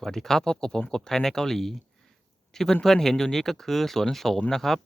สวัสดีครับพบกับผมกบไทยในเกาหลี ที่เพื่อนๆเห็นอยู่นี้ก็คือสวนโสมนะครับ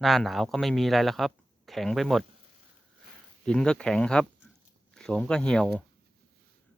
หน้าหนาวก็ไม่มีอะไรแล้วครับ แข็งไปหมด ดินก็แข็งครับโสมก็เหี่ยว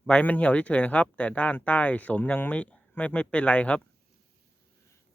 ใบมันเหี่ยวเฉยๆนะครับ แต่ด้านใต้โสมยังไม่ไม่ไม่เป็นไรครับ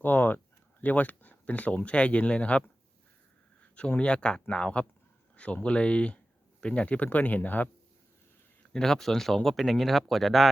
ก็เรียกว่าเป็นโสมแช่เย็นเลยนะครับ ช่วงนี้อากาศหนาวครับโสมก็เลยเป็นอย่างที่เพื่อนๆเห็นนะครับ นี่นะครับสวนโสมก็เป็นอย่างนี้นะครับ กว่าจะได้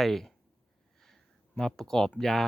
มาประกอบยา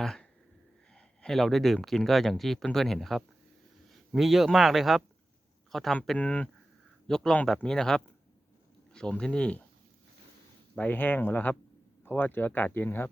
ให้เราได้ดื่มกินก็อย่างที่เพื่อนๆเห็นนะครับ มีเยอะมากเลยครับ เขาทำเป็นยกล่องแบบนี้นะครับโสมที่นี่ ใบแห้งหมดแล้วครับ เพราะว่าเจออากาศเย็นครับ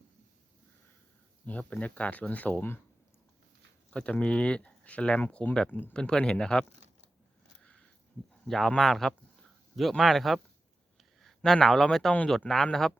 นี่ครับบรรยากาศสวนโสม ก็จะมีแสแลมคุมแบบเพื่อนๆเห็นนะครับ ยาวมากครับ เยอะมากเลยครับ หน้าหนาวเราไม่ต้องหยดน้ำนะครับ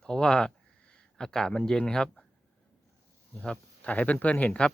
เพราะว่า อากาศมันเย็นครับนี่ครับถ่ายให้เพื่อนๆเห็นครับ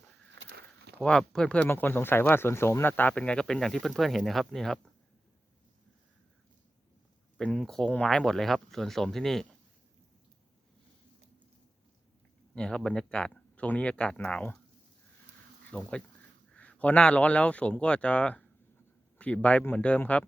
เพราะว่าเพื่อนๆบางคนสงสัยว่าสวนโสมหน้าตาเป็นไงก็เป็นอย่างที่เพื่อนๆเห็นนะครับนี่ครับ เป็นโครงไม้หมดเลยครับสวนโสมที่นี่เนี่ยครับบรรยากาศช่วงนี้อากาศหนาวโสมก็พอหน้าร้อนแล้วโสมก็จะผลิใบเหมือนเดิมครับ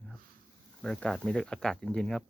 นะครับบรรยากาศมีอากาศเย็นๆครับ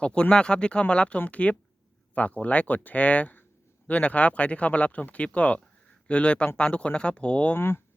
ขอบคุณมากครับที่เข้ามารับชมคลิป ฝากกดไลค์กดแชร์ด้วยนะครับ ใครที่เข้ามารับชมคลิปก็รวยๆปังๆทุกคนนะครับผม